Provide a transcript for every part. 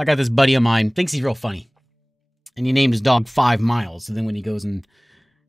I got this buddy of mine, thinks he's real funny. And he named his dog Five Miles. So then when he goes and,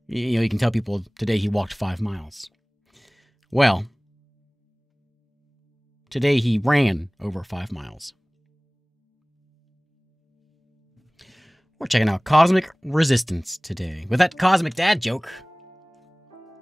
you know, he can tell people today he walked five miles. Well, today he ran over five miles. We're checking out Cosmic Resistance today. With that Cosmic Dad joke,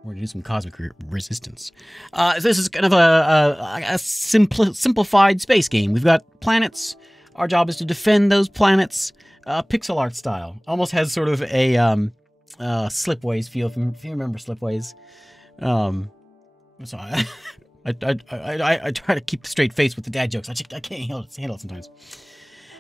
we're gonna do some Cosmic re- Resistance. Uh, this is kind of a, a, a simpli- simplified space game. We've got planets. Our job is to defend those planets, uh, pixel art style. Almost has sort of a um, uh, Slipways feel. If you, if you remember Slipways, um, so I, I, I, I, I try to keep a straight face with the dad jokes. I, I can't handle it, handle it sometimes.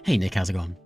Hey Nick, how's it going?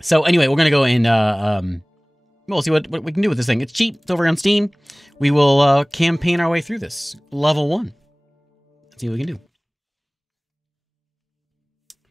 So anyway, we're gonna go and uh, um, we'll see what, what we can do with this thing. It's cheap. It's over on Steam. We will uh, campaign our way through this level one. Let's see what we can do.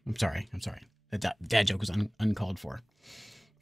I'm sorry. I'm sorry. That da- dad joke was un- uncalled for.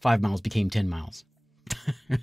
Five miles became ten miles.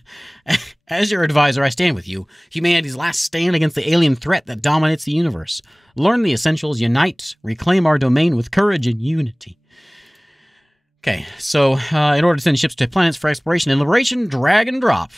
As your advisor, I stand with you. Humanity's last stand against the alien threat that dominates the universe. Learn the essentials, unite, reclaim our domain with courage and unity. Okay, so uh, in order to send ships to planets for exploration and liberation, drag and drop.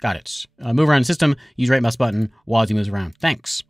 Got it. Uh, move around the system, use right mouse button he moves around. Thanks.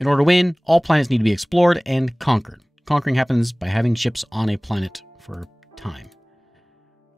In order to win, all planets need to be explored and conquered. Conquering happens by having ships on a planet for time.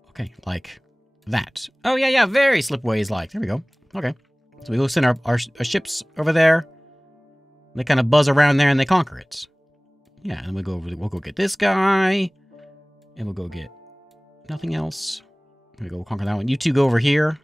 Okay, like that. Oh, yeah, yeah, very slipways like. There we go. Okay. So we go send our, our, our ships over there. They kind of buzz around there and they conquer it. Yeah, and we go over, we'll go get this guy. And we'll go get nothing else. We go conquer that one. You two go over here.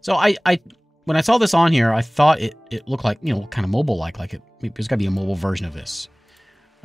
So I, I, when I saw this on here, I thought it, it looked like, you know, kind of mobile-like, like it, there's gotta be a mobile version of this.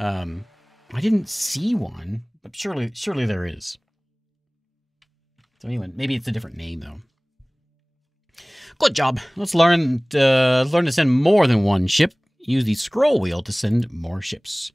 Um, I didn't see one, but surely, surely there is. So anyway, maybe it's a different name though. Good job. Let's learn, uh, learn to send more than one ship. Use the scroll wheel to send more ships.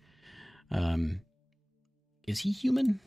Um, is he human?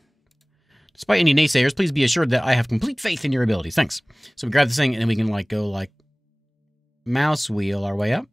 Despite any naysayers, please be assured that I have complete faith in your abilities. Thanks. So we grab this thing and then we can like go like mouse wheel our way up.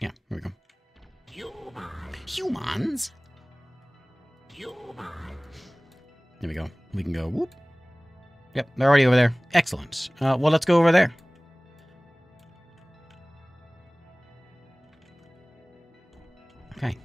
Yeah, here we go. Humans. Humans. There we go. We can go whoop. Yep, they're already over there. Excellent. Uh, well, let's go over there. Okay.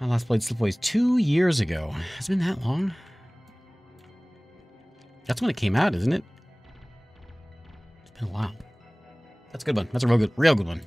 I last played Slipways two years ago. Has it been that long? That's when it came out, isn't it? It's been a while. That's a good one. That's a real good, real good one.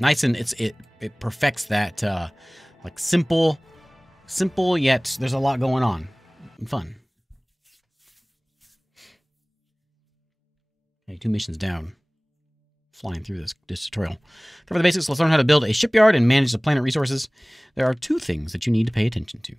Nice and it's it it perfects that uh like simple, simple yet there's a lot going on and fun. Okay, two missions down flying through this, this tutorial. Cover the basics. Let's learn how to build a shipyard and manage the planet resources. There are two things that you need to pay attention to.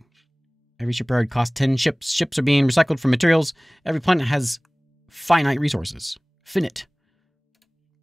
Every shipyard costs 10 ships. Ships are being recycled from materials. Every planet has finite resources. Finite.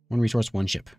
One resource, one ship.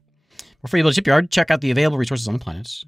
Before you build a shipyard, check out the available resources on the planet.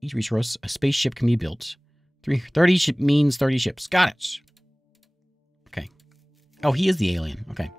Each resource, a spaceship can be built. Three, 30 ship means 30 ships. Got it. Okay. Oh, he is the alien. Okay.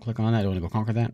Click on that. I want to go conquer that.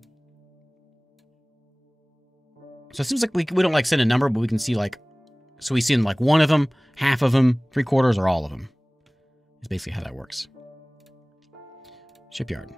So it seems like we, we don't like send a number, but we can see like, so we see like one of them, half of them, three quarters, or all of them. Is basically how that works. Shipyard.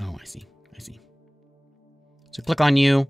Oh, I see. I see. So click on you.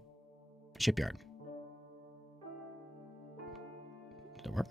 Shipyard. Did that work?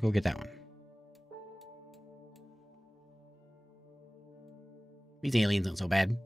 Go get that one. These aliens aren't so bad.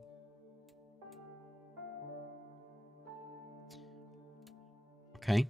Okay.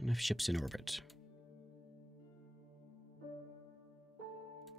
Enough ships in orbit.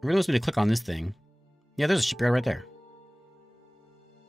Really wants me to click on this thing. Yeah, there's a shipyard right there.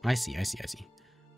I see, I see, I see.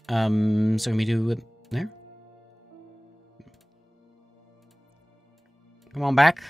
Um, so can we do it there? Come on back.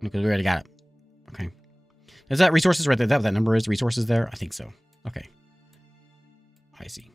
Because we already got it. Okay. Is that resources right there? That that number is resources there? I think so. Okay. I see.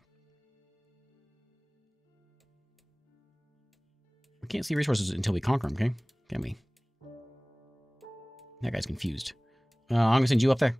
We can't see resources until we conquer them, okay? Can we? That guy's confused. Uh, I'm gonna send you up there.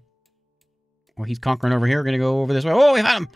Well, he's conquering over here. We're gonna go over this way. Oh, we had him!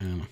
Um,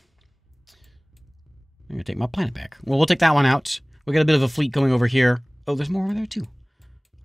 I'm gonna take my planet back. Well, we'll take that one out. We got a bit of a fleet going over here. Oh, there's more over there too.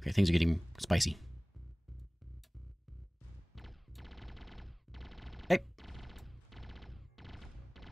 Okay, things are getting spicy. Hey.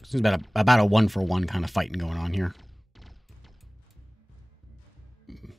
This is about a, about a one for one kind of fighting going on here.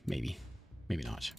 Maybe. Maybe not.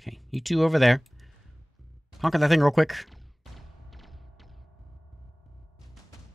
Okay, you two over there. Conquer that thing real quick.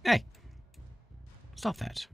Hey. Stop that.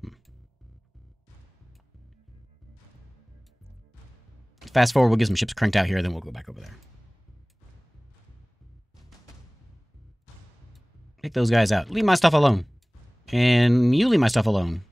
Hmm. Fast forward, we'll get some ships cranked out here, then we'll go back over there. Take those guys out. Leave my stuff alone. And you leave my stuff alone.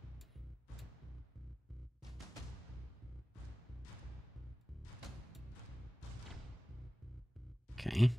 Okay.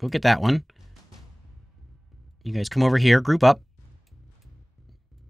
Go get that one. You guys come over here. Group up.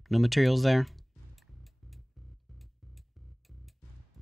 No materials there.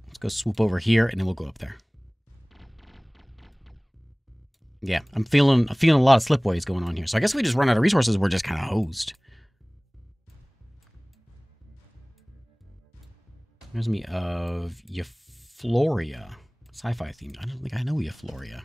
Let's go swoop over here, and then we'll go up there. Yeah, I'm feeling I'm feeling a lot of slipways going on here. So I guess we just run out of resources. We're just kind of hosed. Reminds me of Eufloria. Sci-fi themed. I don't think I know Eufloria.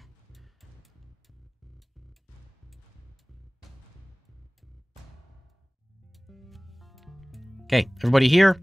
Okay, everybody here,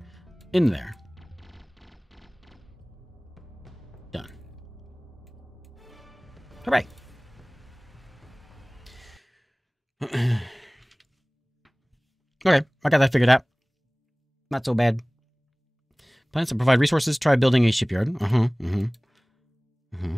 in there. Done. All right. okay, I got that figured out. Not so bad. Plans to provide resources. Try building a shipyard. Uh-huh. Uh-huh. Uh-huh.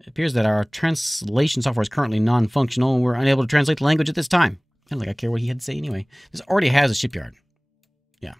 It appears that our translation software is currently non-functional and we're unable to translate the language at this time. I think I care what he had to say anyway. This already has a shipyard. Yeah.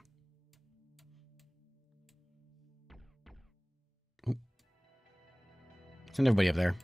Send everybody up there.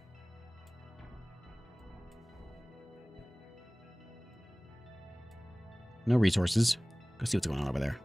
No resources. Go see what's going on over there.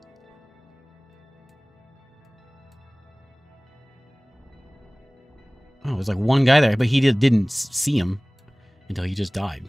Oh, there's like one guy there, but he did, didn't see him until he just died.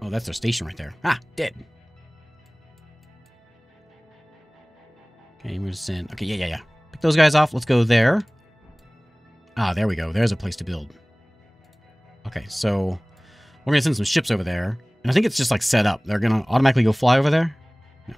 Oh, that's their station right there. Ah, dead. Okay, we're gonna send. Okay, yeah, yeah, yeah. Pick those guys off. Let's go there. Ah, there we go. There's a place to build. Okay, so we're gonna send some ships over there, and I think it's just like set up. They're gonna automatically go fly over there. Yeah.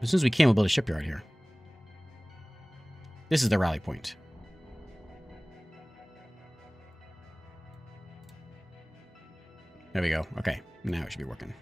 As soon as we can, we'll build a shipyard here. This is the rally point. There we go. Okay, now it should be working.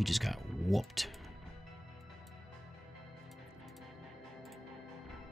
We just got whooped.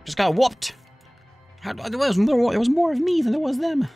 Just got whooped. How, there was more. There was more of me than there was them.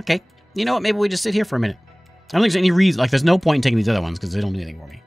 Okay. You know what? Maybe we just sit here for a minute. I don't think there's any reason. Like, there's no point in taking these other ones because they don't do anything for me.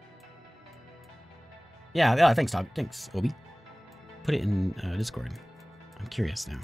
Yeah. Yeah. Thanks, Todd. Thanks, Obi. Put it in uh, Discord. I'm curious now.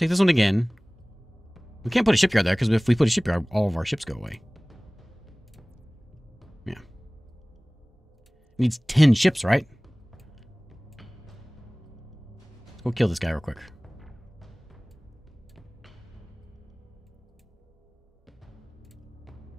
Take this one again. We can't put a shipyard there, because if we put a shipyard, all of our ships go away. Yeah. needs 10 ships, right? Let's go kill this guy real quick.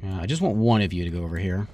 Uh, I just want one of you to go over here.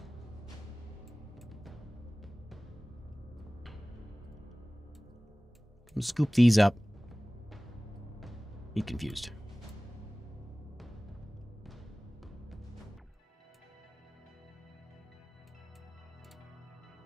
Scoop these up. Be confused.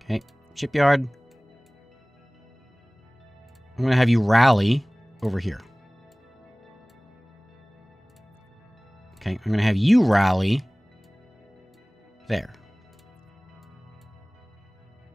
Okay, shipyard. I'm going to have you rally over here. Okay, I'm going to have you rally there.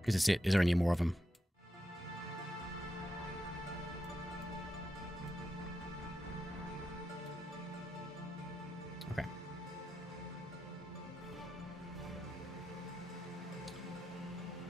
Is this it? Is there any more of them?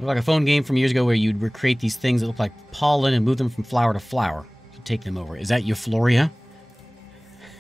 Like a phone game from years ago where you'd recreate these things that look like pollen and move them from flower to flower to take them over. Is that Eufloria?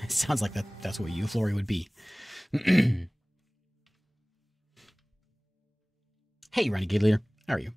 It sounds like that that's what Eufloria would be. hey, Renegade Leader. How are you?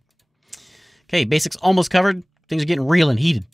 Okay, basics almost covered. Things are getting real and heated.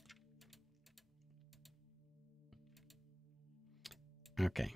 Okay.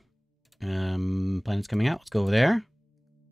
Um, planet's coming out. Let's go over there.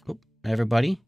Oh, everybody.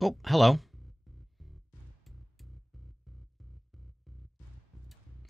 Oh, hello.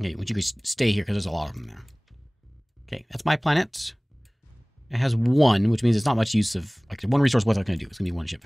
Okay, would you stay here because there's a lot of them there. Okay, that's my planet. It has one, which means it's not much use of... Like, one resource, what's that going to do? It's going to be one ship.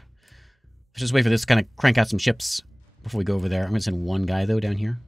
Let's just wait for this to kind of crank out some ships before we go over there. I'm going to send one guy, though, down here.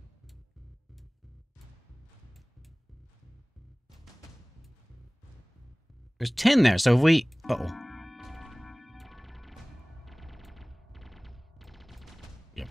There's 10 there, so if we... Uh oh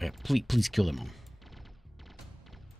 Yeah, please, please kill them all.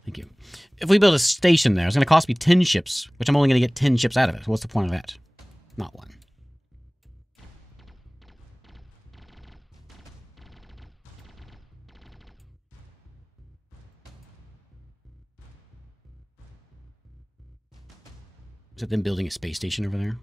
Thank you. If we build a station there, it's going to cost me 10 ships, which I'm only going to get 10 ships out of it. What's the point of that? Not one. Is that them building a space station over there?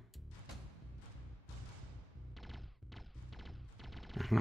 Uh-huh.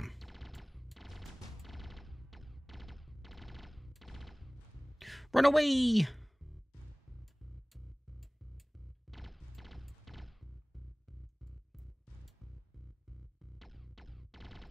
Run away!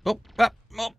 Oh, oh, oh.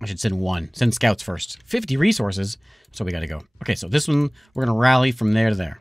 I should send one. Send scouts first. 50 resources. So we gotta go. Okay, so this one, we're gonna rally from there to there.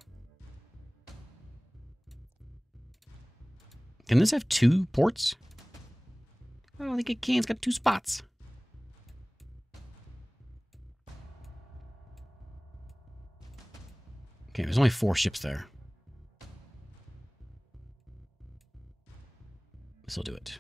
Can this have two ports? Oh, I think it can. It's got two spots. Okay, there's only four ships there. This will do it.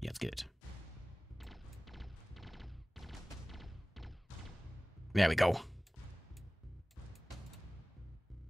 Yeah, let's get it. There we go.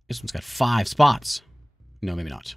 This one's got five spots. No, maybe not.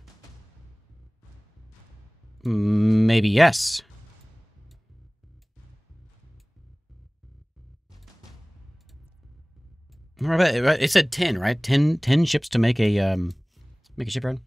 Maybe yes. It said 10, right? 10, 10 ships to make a, um, make a ship run.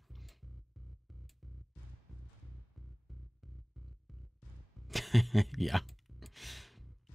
yeah.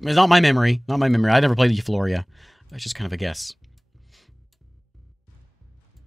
It's not my memory. Not my memory. I never played Eufloria. It's just kind of a guess.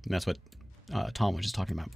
And that's what uh, Tom was just talking about.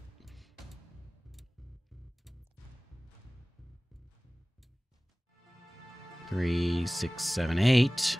Three, six, seven, eight.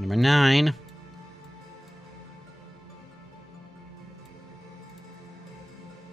Number nine.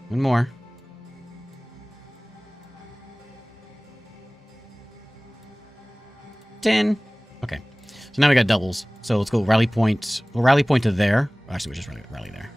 One more. Ten. Okay. So now we got doubles. So let's go rally point. We'll rally point to there. Actually, we'll just rally, rally there.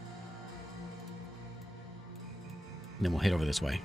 And then we'll hit over this way.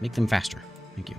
Make them faster. Thank you.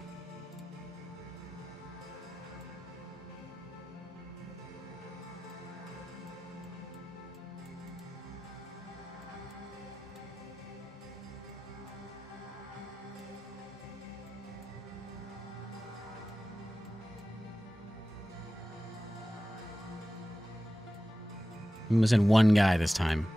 I'm one guy this time.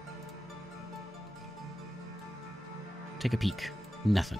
Take a peek. Nothing.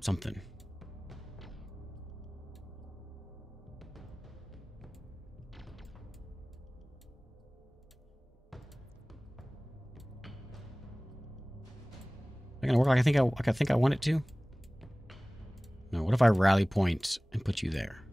Something. Is gonna work like I think I like I think I want it to? No, what if I rally point and put you there?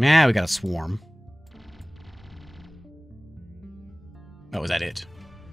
Now we got a swarm. Oh, is that it?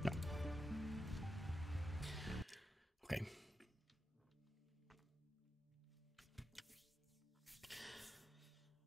No. Okay.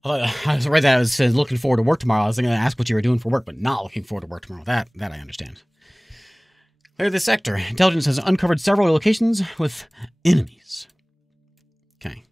Uh, I was right that I was uh, looking forward to work tomorrow. I was going to ask what you were doing for work, but not looking forward to work tomorrow. That that I understand. Clear the sector. Intelligence has uncovered several locations with enemies. Okay.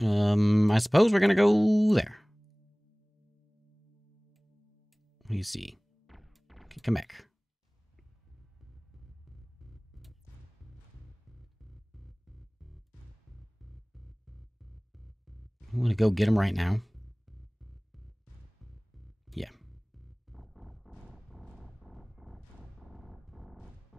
Um, I suppose we're gonna go there. Do you see? Okay, come back. I want to go get him right now. Yeah.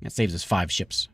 That saves us five ships.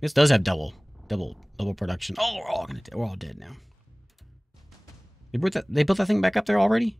This does have double, double, double production. Oh, we're all gonna, we're all dead now. They built that, they built that thing back up there already.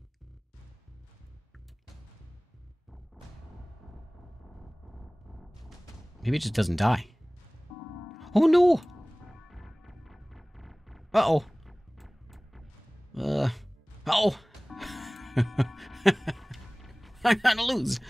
Maybe it just doesn't die. Oh no! Uh oh. Uh. Oh. I'm gonna lose.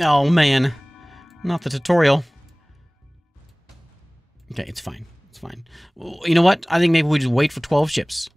Oh man. Not the tutorial. Okay, it's fine. It's fine. You know what? I think maybe we just wait for 12 ships.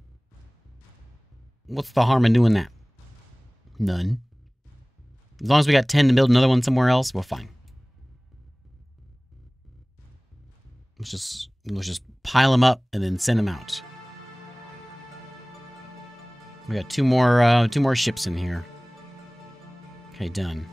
What's the harm in doing that? None. As long as we got 10 to build another one somewhere else, we're fine. Let's just let's just pile them up and then send them out. We got two more uh, two more ships in here. Okay, done.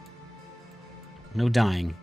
No dying.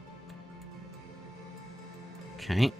Okay.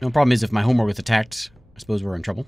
No problem is if my homework gets attacked, I suppose we're in trouble.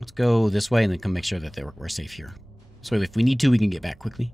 Let's go this way and then come make sure that we're safe here. So if we need to, we can get back quickly.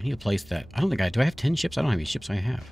I need a place that... I don't think I... Do I have 10 ships? I don't have any ships I have.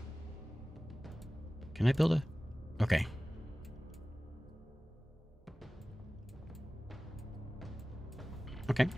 Can I build a... Okay. Okay.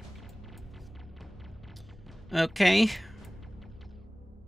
Okay.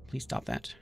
Please stop that.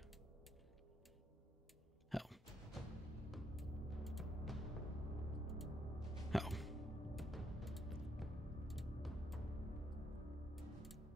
Oh. Oh.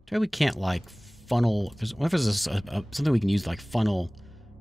Try we can't, like, funnel... What if there's a, a, something we can use, like, funnel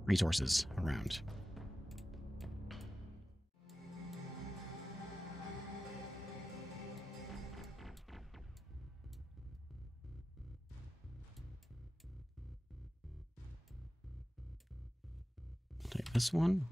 resources around? Take this one.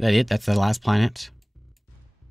that it? That's the last planet?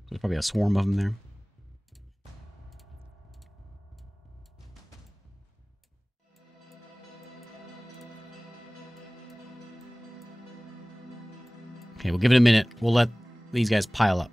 There's probably a swarm of them there. We'll give it a minute. We'll let these guys pile up.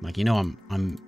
Like, you know, I'm I'm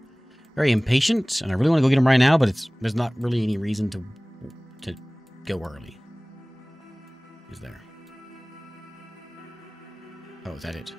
very impatient, and I really want to go get them right now, but it's there's not really any reason to to go early. Is there? Oh, is that it?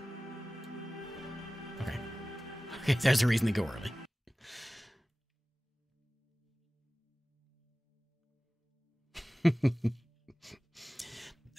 Okay. Okay, there's a reason to go early.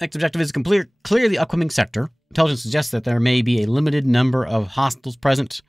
Next objective is to clear, clear the upcoming sector. Intelligence suggests that there may be a limited number of hostiles present.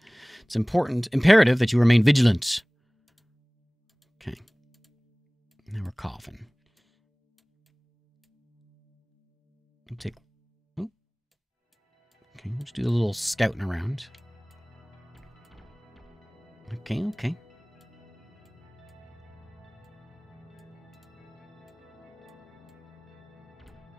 It's important, imperative that you remain vigilant. Okay. Now we're coughing. We'll take... Oh. Okay, let's do a little scouting around. Okay, okay.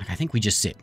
Like, I think we just sit.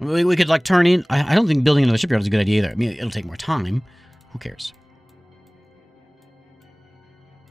We, we could, like, turn in... I, I don't think building another shipyard is a good idea either. I mean, it'll take more time. Who cares?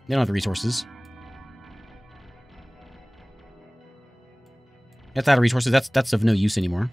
They don't have the resources. That's out of resources. That's that's of no use anymore.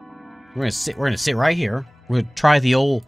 We're gonna sit. We're gonna sit right here. We're gonna try the old,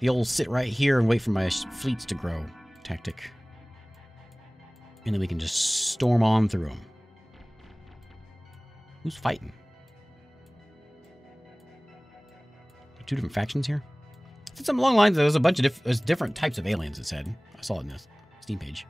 the old sit right here and wait for my fleets to grow tactic, and then we can just storm on through them. Who's fighting? Two different factions here. It's some long lines. There's a bunch of diff there's different types of aliens. It said. I saw it in the Steam page.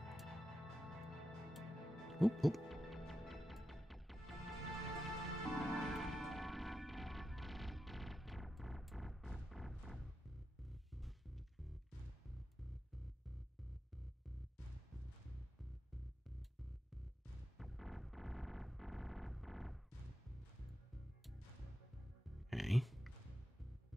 Oop, oop.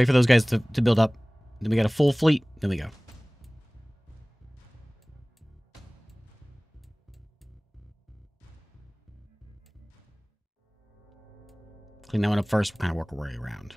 Wait for those guys to, to build up. Then we got a full fleet. Then we go. Clean that one up first. We'll kind of work our way around.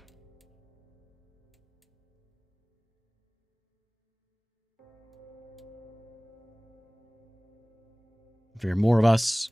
If there are more of us,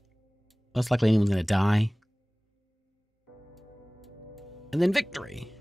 less likely anyone's going to die. And then victory.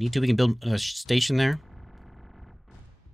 Need to, we can build a station there.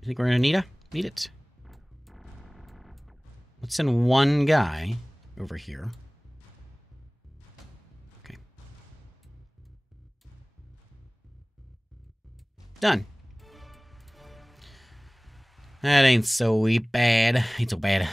You think we're gonna need a need it? Let's send one guy over here. Okay. Done. That ain't so bad. Ain't so bad.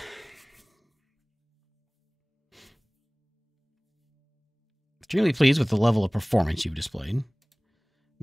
Extremely pleased with the level of performance you've displayed.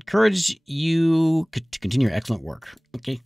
Encourage you to continue your excellent work. Okay.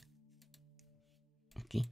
Okay.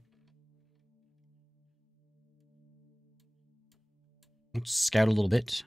Let's scout a little bit.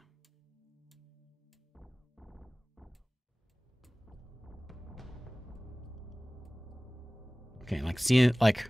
Okay, like seeing like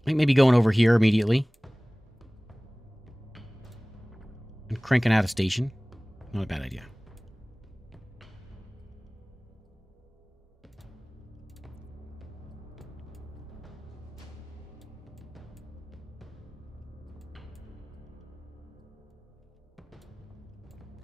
I think maybe going over here immediately. And cranking out a station. Not a bad idea.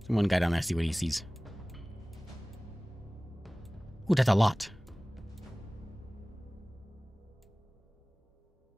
One guy down there, see what he sees. Ooh, that's a lot.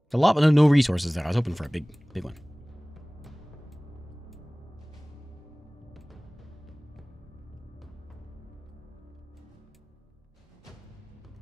It's a lot, but no, no resources there. I was hoping for a big, big one.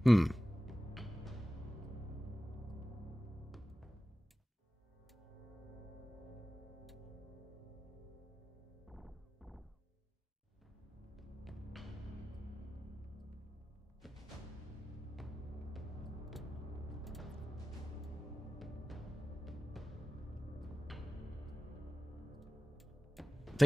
Hmm.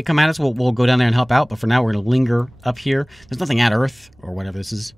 They come at us, we'll, we'll go down there and help out. But for now, we're going to linger up here. There's nothing at Earth, or whatever this is,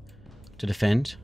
to defend.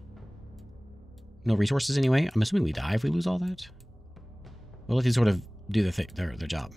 No resources anyway. I'm assuming we die if we lose all that. We'll let these sort of do the th their, their job.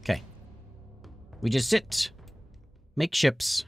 Okay. We just sit. Make ships.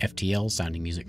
FTL sounding music.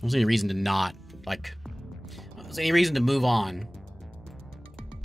I any reason to not, like, I any reason to move on.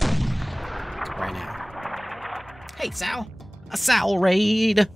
Right now. Hey, Sal! A Sal raid!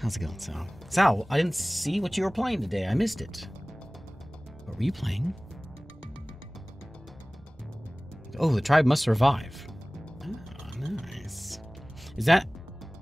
How's it going, Sal? Sal, I didn't see what you were playing today. I missed it. What were you playing? Oh, the tribe must survive. Oh, nice. Is that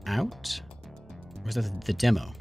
out? Or is that the demo?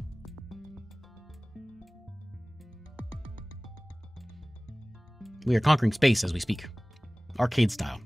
We are conquering space as we speak. Arcade style.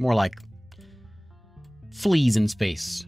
More like fleas in space.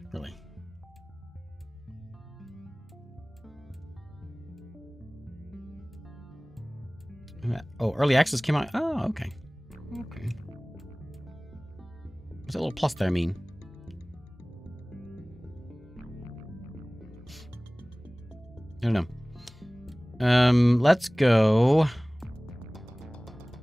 Oh, early access came out. Oh, okay. Okay. What's that little plus there mean? I don't know. Um, let's go.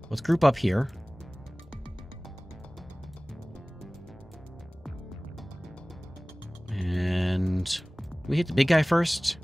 Let's group up here. And we hit the big guy first.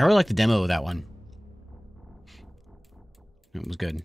I really like the demo of that one. It was good.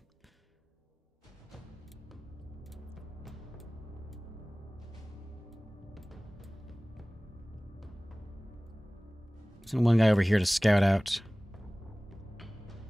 Send one guy over here to scout out.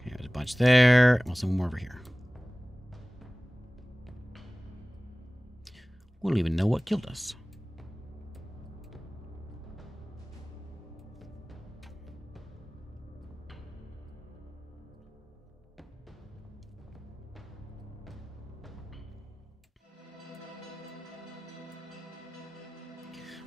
Okay, there's a bunch there. We'll send one more over here. We don't even know what killed us.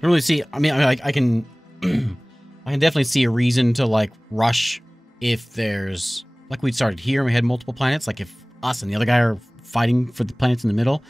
Really see. I mean, I, I can, I can definitely see a reason to like rush if there's like we started here and we had multiple planets. Like if us and the other guy are fighting for the planets in the middle,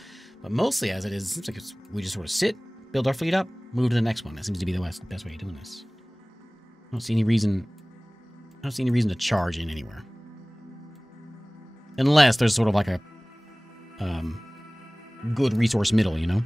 but mostly as it is, it seems like it's, we just sort of sit, build our fleet up, move to the next one. That seems to be the best, best way of doing this. I don't see any reason. I don't see any reason to charge in anywhere, unless there's sort of like a um, good resource middle, you know.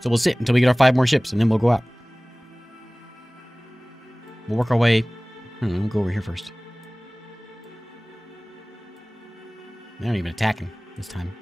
So we'll sit until we get our five more ships, and then we'll go out. We'll work our way. Hmm, we'll go over here first. They're not even attacking this time.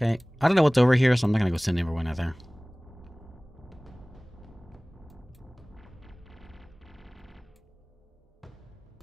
Okay. I don't know what's over here, so I'm not to go send everyone out there.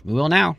We will now.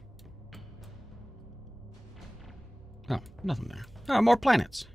Oh, nothing there. Oh, more planets.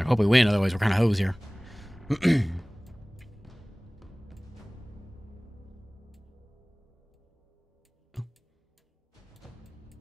I hope we win, otherwise we're kind of hosed here.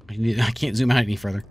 I, need, I can't zoom out any further.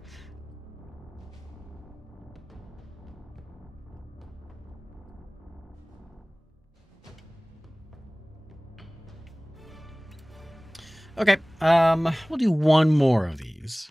Okay, um, we'll do one more of these.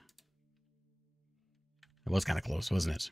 It was kind of close, wasn't it?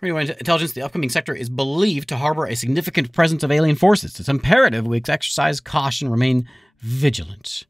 To intelligence, the upcoming sector is believed to harbor a significant presence of alien forces. It's imperative we exercise caution, remain vigilant.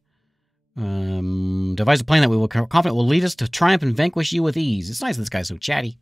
Um, devise a plan that we will confident will lead us to triumph and vanquish you with ease. It's nice this guy's so chatty.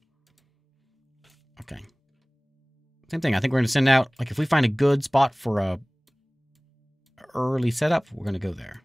Okay. Same thing. I think we're going to send out, like, if we find a good spot for a early setup, we're going to go there.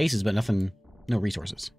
Bases, but nothing, no resources.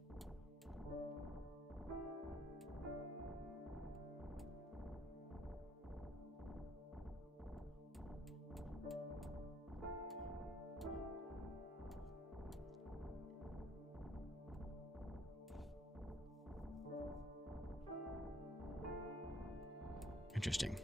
Interesting.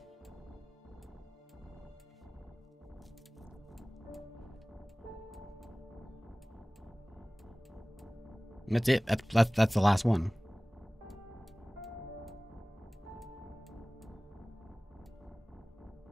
That's it. That's, that's, that's the last one.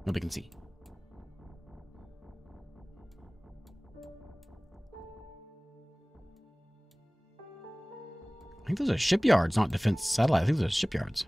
Nobody can see. I think those are shipyards, not defense satellite. I think those are shipyards.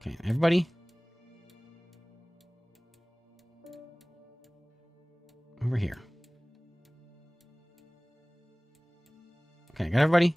Okay, everybody. Okay, got everybody?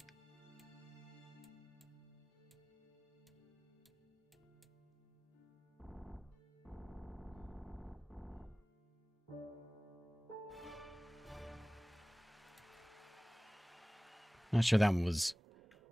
Not sure that one was.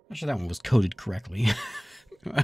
Not sure that one was coded correctly.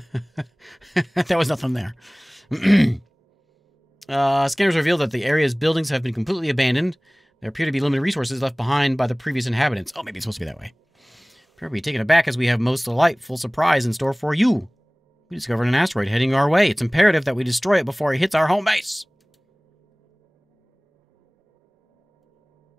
there was nothing there. uh, scanners reveal that the area's buildings have been completely abandoned. There appear to be limited resources left behind by the previous inhabitants. Oh, maybe it's supposed to be that way. Be taken aback as we have most delightful surprise in store for you. We discovered an asteroid heading our way. It's imperative that we destroy it before it hits our home base.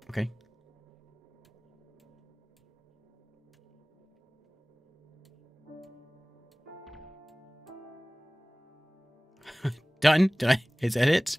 Okay. Done? Did I? Is that it?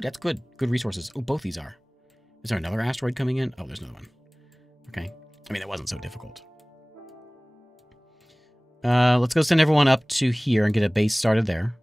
That's good. Good resources. Oh, both these are. Is there another asteroid coming in? Oh, there's another one. Okay. I mean, that wasn't so difficult. Uh, let's go send everyone up to here and get a base started there.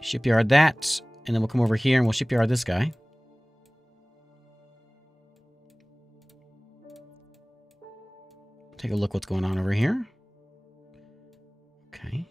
Shipyard that, and then we'll come over here and we'll shipyard this guy. Take a look what's going on over here. Okay.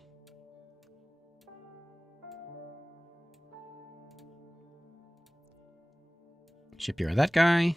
Shipyard that guy.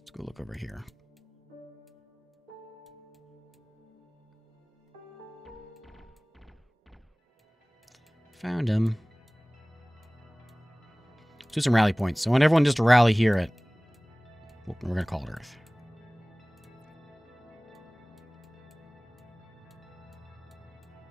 Let's go look over here. Found him. Let's do some rally points. So I want everyone just to rally here at... We're going to call it Earth.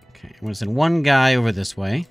Okay, I'm going to send one guy over this way.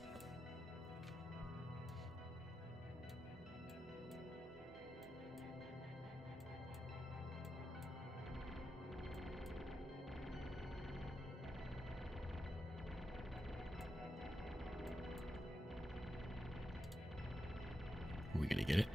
Get it?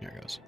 There it goes.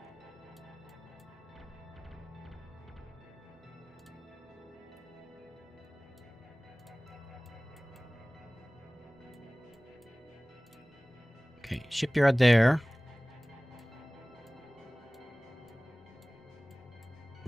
Okay, shipyard there.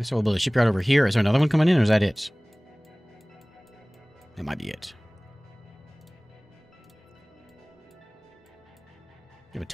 So we'll build a shipyard over here. Is there another one coming in, or is that it?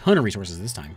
Ton of resources this time.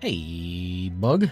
Hey, bug.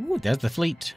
Ooh, there's the fleet.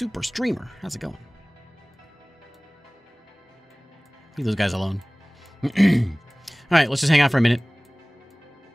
Super Streamer. How's it going? Leave those guys alone. All right, let's just hang out for a minute.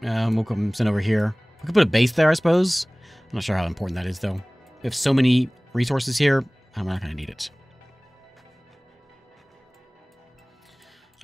Um, we'll come send over here. We could put a base there, I suppose. I'm not sure how important that is, though. We have so many resources here, I'm not going to need it.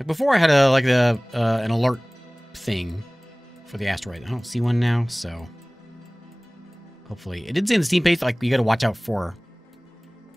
Like before, I had a like a uh, an alert thing for the asteroid. I don't see one now, so hopefully it did say in the Steam page like you got to watch out for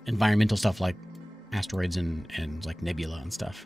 environmental stuff like asteroids and and like nebula and stuff.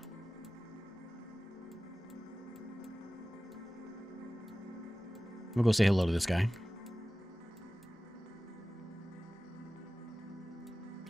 We'll go say hello to this guy.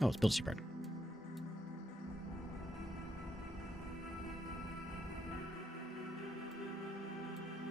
Oh, it's built shipyard.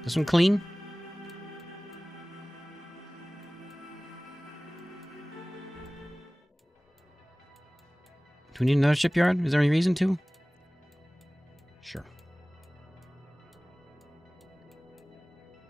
This one clean? We need another shipyard? Is there any reason to? Sure.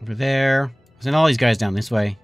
Over there. Send all these guys down this way.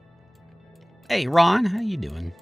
Hey, Ron, how you doing?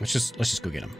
Let's just let's just go get him.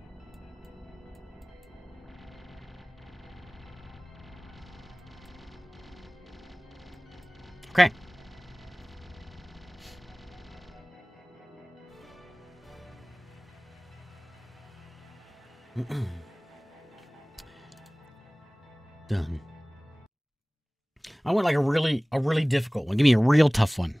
Really a really difficult one. Give me a real tough one.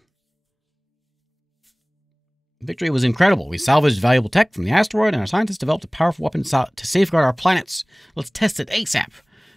Victory was incredible. We salvaged valuable tech from the asteroid, and our scientists developed a powerful weapon to safeguard our planets. Let's test it ASAP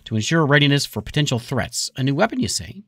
to ensure readiness for potential threats. A new weapon, you say?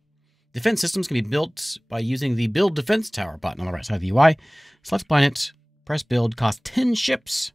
Defense systems can be built by using the Build Defense Tower button on the right side of the UI. Select planet, press build, cost 10 ships.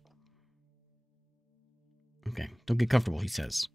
Okay, don't get comfortable, he says.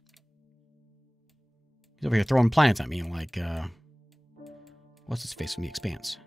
He's over here throwing planets at me. Like, uh, what's his face from the expanse?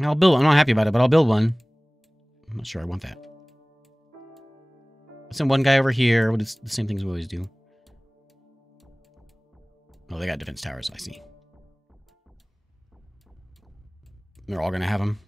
I'll build. I'm not happy about it, but I'll build one. I'm not sure I want that. send one guy over here. What is the same things we always do? Oh, they got defense towers. I see. They're all going to have them.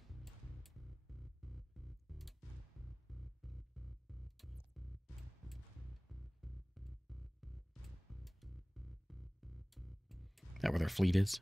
That where their fleet is?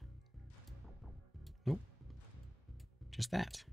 Nope. Just that.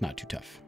Not too tough.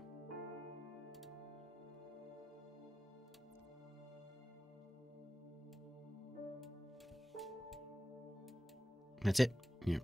That's it. Yeah.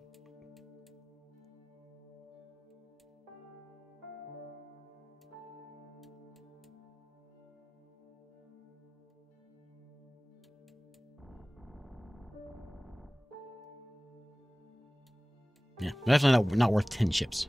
Definitely not, not worth 10 ships.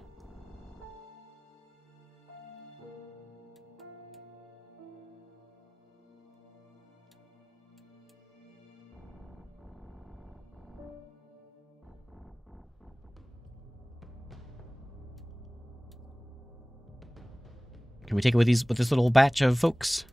Can we take it with these with this little batch of folks?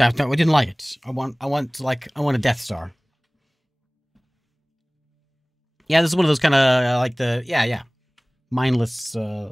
I didn't like it. I want. I want like. I want a Death Star. Yeah, this is one of those kind of uh, like the yeah yeah, mindless, uh,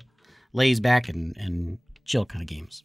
lays back and and chill kind of games.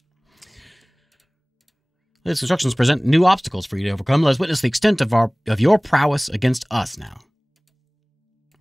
These instructions present new obstacles for you to overcome. Let's witness the extent of our of your prowess against us now.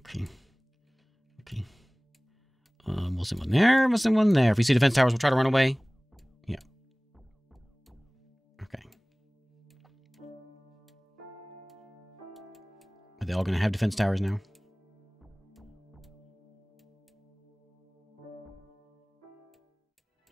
Okay. Okay. Um, we'll send one there. We'll send one there. If we see defense towers, we'll try to run away. They all going to have defense towers now?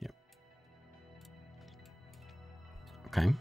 Yep. Okay. Now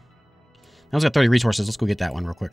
it's got 30 resources. Let's go get that one real quick.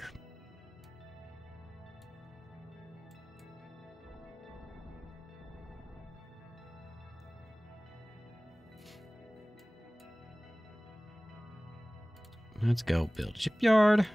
Let's go build shipyard.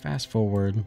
Fast forward.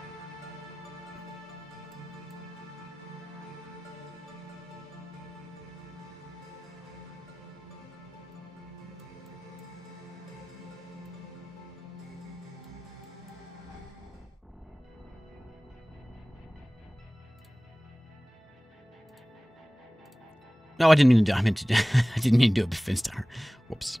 No, I didn't mean to do. I meant to. Do, I didn't mean to do a defense tower. Whoops.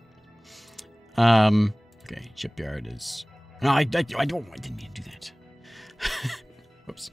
Um. Okay. Shipyard is. No, I. I, I don't. I didn't mean to do that. Whoops.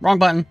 Wrong button.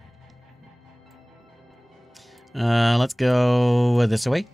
Uh, let's go this way.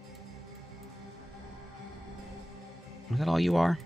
Is that all you are?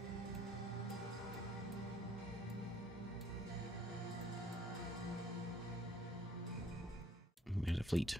There's a fleet.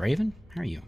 Draven. How are you?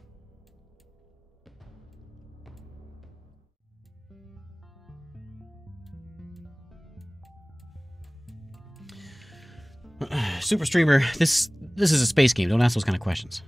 Super streamer, this this is a space game. Don't ask those kind of questions.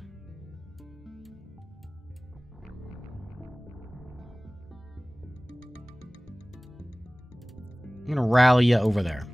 I'm gonna rally you over there.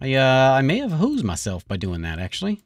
I, uh, I may have hosed myself by doing that, actually.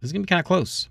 This is going to be kind of close.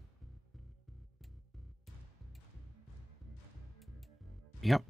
Yep.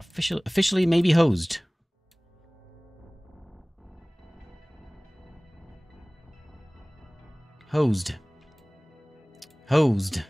Officially, officially maybe hosed. Hosed. Hosed.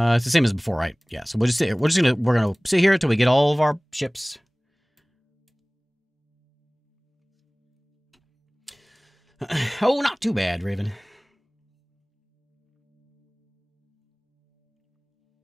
Uh, it's the same as before, right? Yeah. So we'll just sit. We're just gonna we're gonna sit here until we get all of our ships. oh, not too bad, Raven.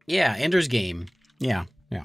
Yeah, Ender's Game. Yeah, yeah.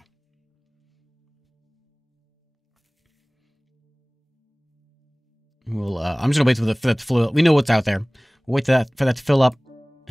We'll. Uh, I'm just gonna wait for, the, for that to fill. We know what's out there. We'll wait for that for that to fill up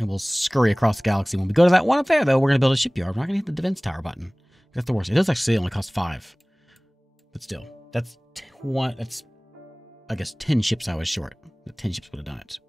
and we'll scurry across the galaxy. When we go to that one up there, though, we're going to build a shipyard. We're not going to hit the defense tower button. That's the worst. It does actually only cost five. But still, that's one. That's, I guess, 10 ships I was short. The 10 ships would have done it.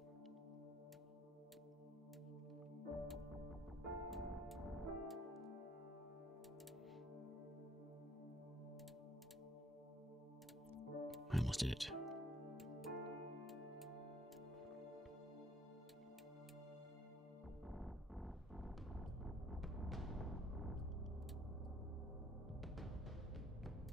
I almost did it.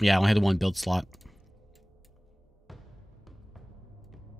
Yeah, I only had the one build slot.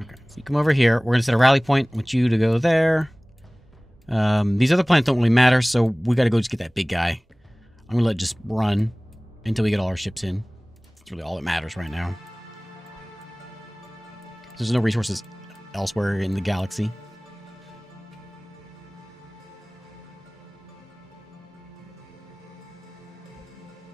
Okay, so you come over here. We're going to set a rally point. I want you to go there. Um, these other planets don't really matter, so we got to go just get that big guy. I'm going to let just run until we get all our ships in. That's really all that matters right now. There's no resources elsewhere in the galaxy.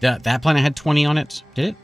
That that planet had 20 on it, did it?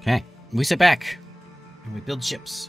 Okay, we sit back and we build ships.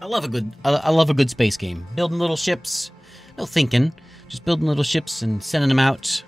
I love a good I, I love a good space game. Building little ships, no thinking, just building little ships and sending them out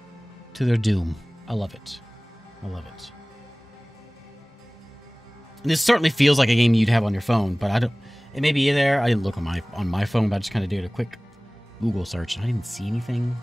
to their doom. I love it. I love it. This certainly feels like a game you'd have on your phone, but I don't. It may be there. I didn't look on my on my phone, but I just kind of did a quick Google search. I didn't see anything.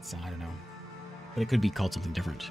So I don't know, but it could be called something different.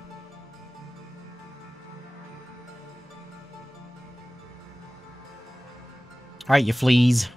All right, you fleas,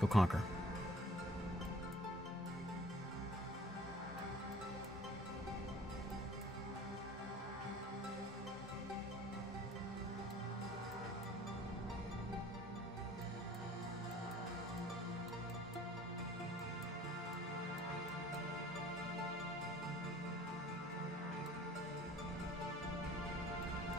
go conquer.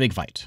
The big fight.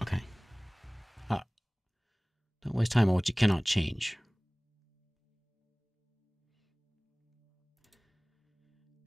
Okay. Uh, don't waste time on what you cannot change.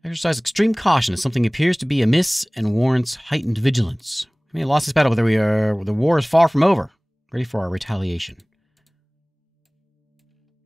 Exercise extreme caution if something appears to be amiss and warrants heightened vigilance. We may have lost this battle, but we are, the war is far from over. Ready for our retaliation.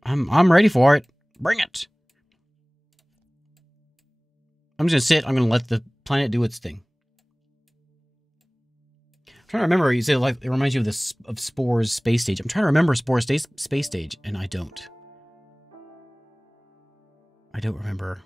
I'm, I'm ready for it. Bring it. I'm just going to sit. I'm going to let the planet do its thing. I'm trying to remember. You say like it reminds you of this of Spore's space stage. I'm trying to remember Spore's space space stage, and I don't. I don't remember.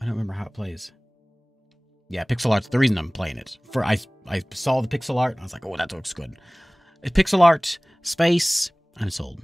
I don't remember how it plays. Yeah, pixel art's the reason I'm playing it. For I I saw the pixel art, and I was like, oh, that looks good. It's pixel art, space, and it's old.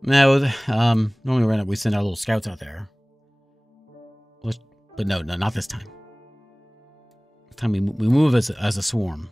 No, um, normally we send our little scouts out there. But no, no, not this time. This time we, we move as, as a swarm.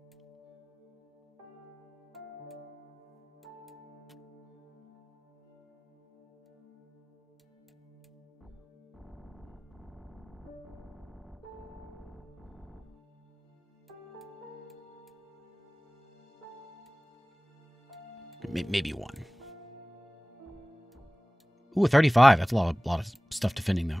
Ooh, 35. That's a lot of, lot of stuff defending, though.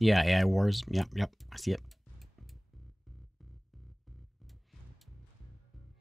Yeah, AI Wars. Yep, yep. I see it.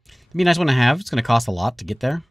It'd be a nice one to have. It's going to cost a lot to get there.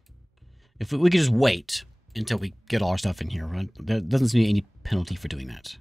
If we, we could just wait until we get all our stuff in here, right? There doesn't seem to be any penalty for doing that.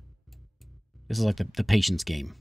This is like the, the patience game.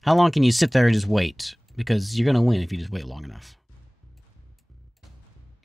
How long can you sit there and just wait? Because you're going to win if you just wait long enough.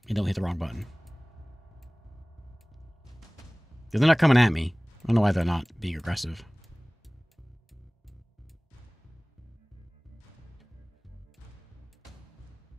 And don't hit the wrong button. Because they're not coming at me. I don't know why they're not being aggressive.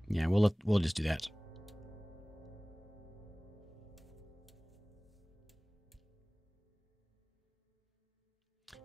Yeah, we'll we'll just do that.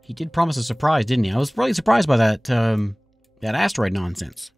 He did promise a surprise, didn't he? I was really surprised by that um, that asteroid nonsense.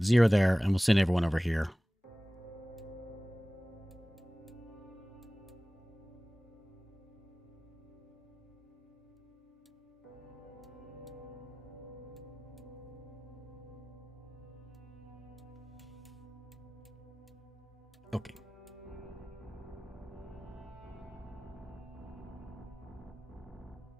zero there, and we'll send everyone over here.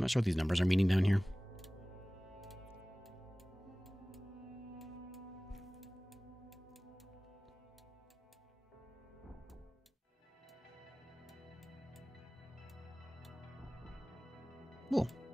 I'm not sure what these numbers are meaning down here.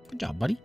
Good job, buddy.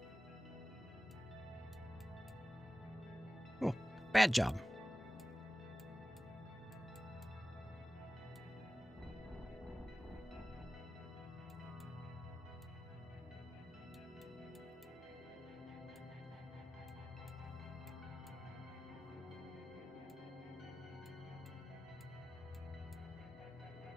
Oh, bad job.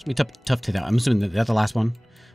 It's gonna be tough, tough to that. I'm assuming that that's the last one.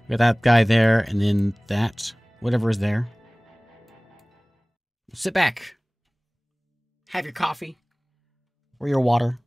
We got that guy there, and then that whatever is there. Sit back. Have your coffee or your water.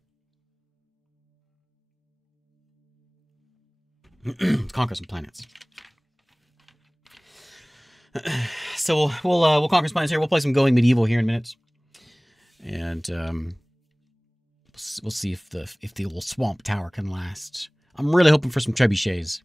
Conquer some planets. so we'll we'll, uh, we'll conquer some planets here. We'll play some Going Medieval here in minutes, and um, we'll see if the if the little swamp tower can last. I'm really hoping for some trebuchets.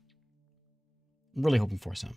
I'm really hoping for some.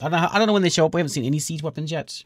I don't know. I don't know when they show up. We haven't seen any siege weapons yet.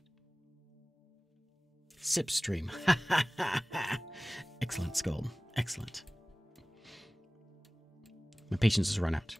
Sip stream. Excellent, Skull. Excellent. My patience has run out.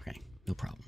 Okay, no problem.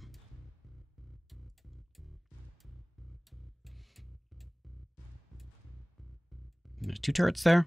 There's two turrets there.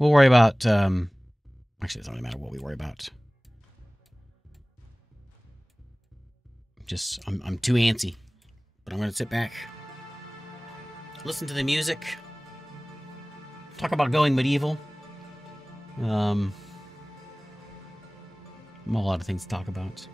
We'll worry about, um, actually, it doesn't really matter what we worry about. Just, I'm, I'm too antsy. But I'm going to sit back, listen to the music, talk about going medieval. Um, a lot of things to talk about.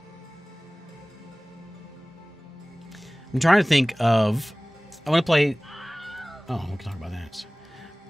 I'm trying to think of I want to play. Oh, we can talk about that.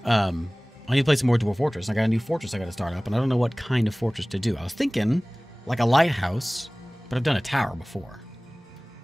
Um, I need to play some more Dwarf Fortress. I got a new fortress I got to start up, and I don't know what kind of fortress to do. I was thinking like a lighthouse, but I've done a tower before.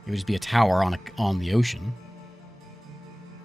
It would just be a tower on a, on the ocean.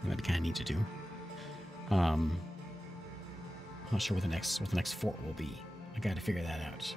That kind of need to do. Um, I'm not sure what the next what the next fort will be. I got to figure that out.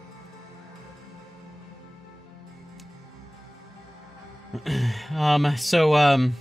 um, so um,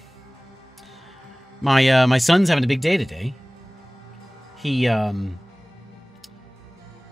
my uh, my son's having a big day today. He um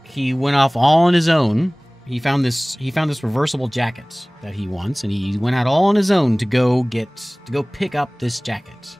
he went off all on his own. He found this he found this reversible jacket that he wants, and he went out all on his own to go get to go pick up this jacket.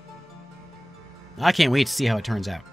I can't wait to see how it turns out.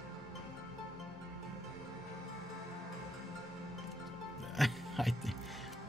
I,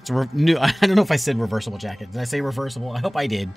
it's new. I don't know if I said reversible jacket. Did I say reversible? I hope I did.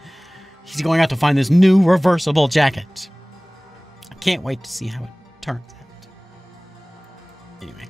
He's going out to find this new reversible jacket. I can't wait to see how it turns out. Anyway.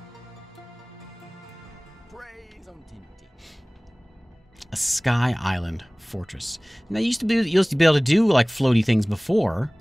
A Sky Island fortress. Now, used to be you used to be able to do like floaty things before.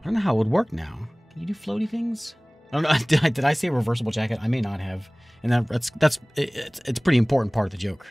I don't know how it would work now. Can you do floaty things? I don't know. Did I, did I say reversible jacket? I may not have. And that, that's that's it's it's a pretty important part of the joke.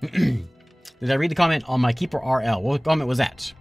did I read the comment on my keeper RL? What comment was that?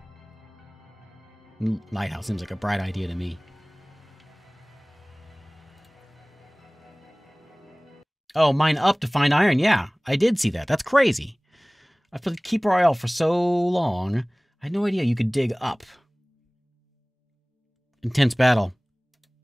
Lighthouse seems like a bright idea to me. Oh, mine up to find iron. Yeah, I did see that. That's crazy. I've played Keeper RL for so long. I had no idea you could dig up. Intense battle.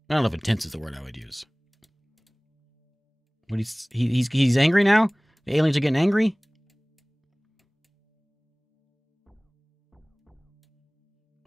I don't know if intense is the word I would use. What he's he, he's he's angry now? The aliens are getting angry?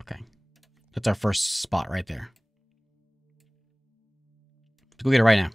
Okay. That's our first spot right there. Let's go get it right now.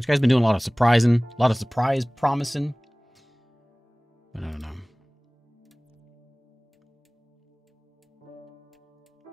This guy's been doing a lot of surprising, a lot of surprise promising. But I don't know.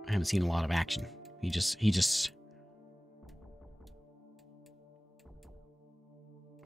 I haven't seen a lot of action. He just, he just...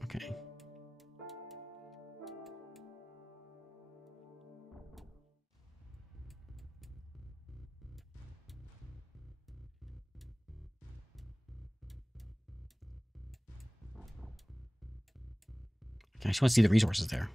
Okay. I just want to see the resources there.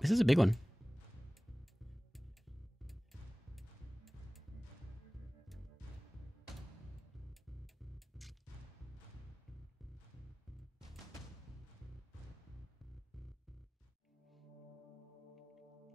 This is a big one.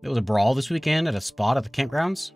There was a brawl this weekend at a spot at the campgrounds.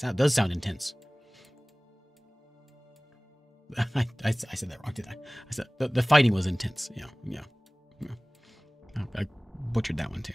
That does sound intense. I, I, I, said that wrong, did I? I said the, the fighting was intense. Yeah, yeah. yeah. I, I butchered that one too.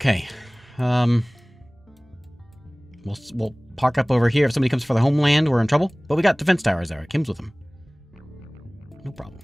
Okay. Um, we'll, we'll park up over here. If somebody comes for the homeland, we're in trouble. But we got defense towers there. Kim's with them. No problem.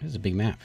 This is a big map.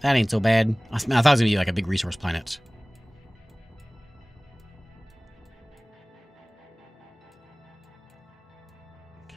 That ain't so bad. I, thought it was gonna be like a big resource planet.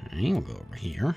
Okay, we'll go over here.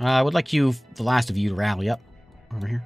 Uh, I would like you, the last of you, to rally up over here.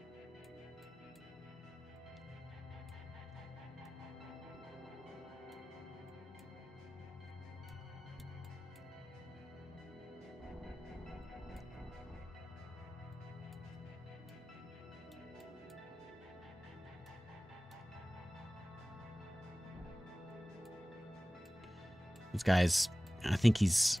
Guy's. I think he's.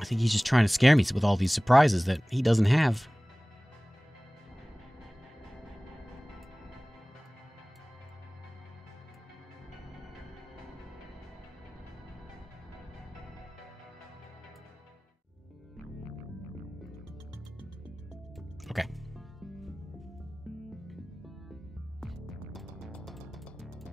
I think he's just trying to scare me with all these surprises that he doesn't have.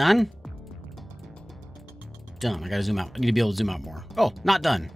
Done? Done. I gotta zoom out. I need to be able to zoom out more. Oh, not done.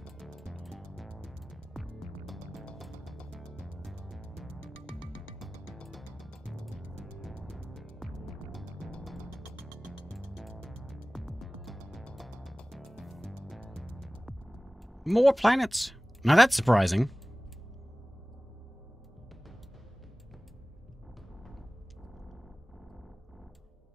More planets. Now that's surprising.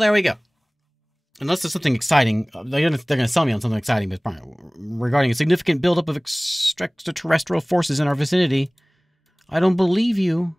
There we go. Unless there's something exciting, uh, they're they're gonna sell me on something exciting, but regarding a significant buildup of extraterrestrial forces in our vicinity, I don't believe you.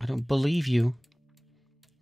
I don't believe you. All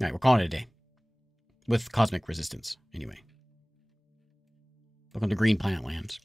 right, we're calling it a day. With cosmic resistance, anyway. Welcome to Green Planet Lands.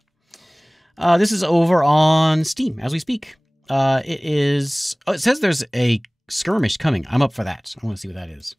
Uh, this is over on Steam as we speak. Uh, it is. Oh, it says there's a skirmish coming. I'm up for that. I want to see what that is.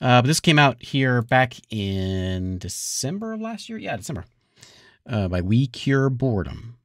Uh, but this came out here back in December of last year. Yeah, December. Uh, by We Cure Boredom.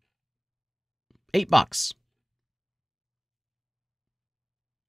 Eight bucks.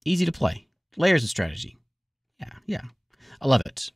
Easy to play. Layers of strategy. Yeah, yeah. I love it.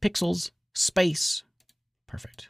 Pixels, space. Perfect.